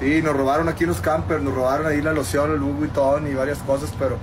Sí, nos robaron aquí los campers, nos robaron ahí la loción, el Louis Vuitton y varias cosas, pero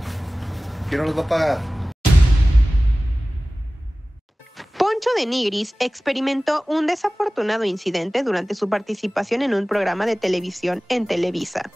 ¿quién nos va a pagar? Poncho de Nigris experimentó un desafortunado incidente durante su participación en un programa de televisión en Televisa.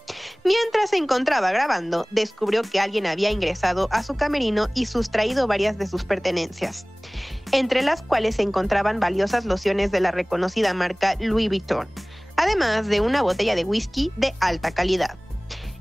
Mientras se encontraba grabando, descubrió que alguien había ingresado a su camerino y sustraído varias de sus pertenencias, entre las cuales se encontraban valiosas lociones de la reconocida marca Louis Vuitton además de una botella de whisky de alta calidad.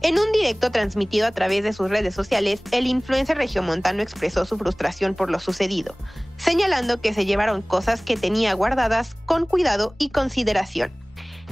En un directo transmitido a través de sus redes sociales, el influencer regiomontano expresó su frustración por lo sucedido, señalando que se llevaron cosas que tenía guardadas con cuidado y consideración.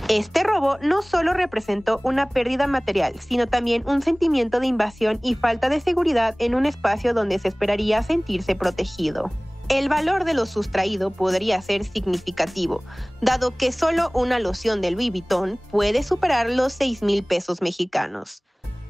Este robo no solo representó una pérdida material, sino también un sentimiento de invasión y falta de seguridad en un espacio donde se esperaría sentirse protegido. El valor de lo sustraído podría ser significativo, dado que solo una loción del Louis Vuitton puede superar los 6 mil pesos mexicanos.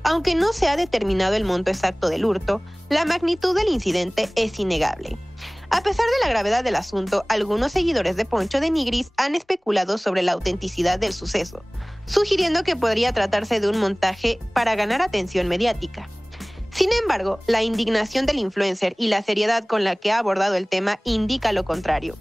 Aunque no se ha determinado el monto exacto del hurto, la magnitud del incidente es innegable. A pesar de la gravedad del asunto, algunos seguidores de Poncho de Nigris han especulado sobre la autenticidad del suceso, sugiriendo que podría tratarse de un montaje para ganar atención mediática. Sin embargo, la indignación del influencer y la seriedad con la que ha abordado el tema indica lo contrario.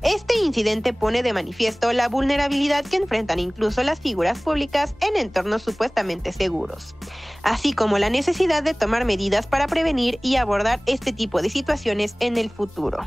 Este incidente pone de manifiesto la vulnerabilidad que enfrentan incluso las figuras públicas en entornos supuestamente seguros, así como la necesidad de tomar medidas para prevenir y abordar este tipo de situaciones en el futuro.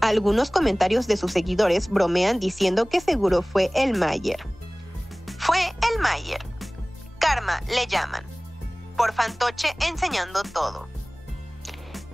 Algunos comentarios de sus seguidores bromean diciendo que seguro fue el Mayer. Fue el Mayer. Karma le llaman por Fantoche enseñando todo.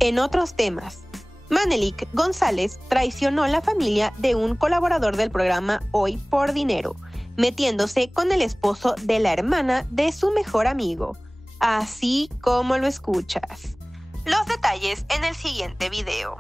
En otros temas, Manelik González traicionó la familia de un colaborador del programa Hoy por Dinero, metiéndose con el esposo de la hermana de su mejor amigo, así como lo escuchas. Los detalles en el siguiente video.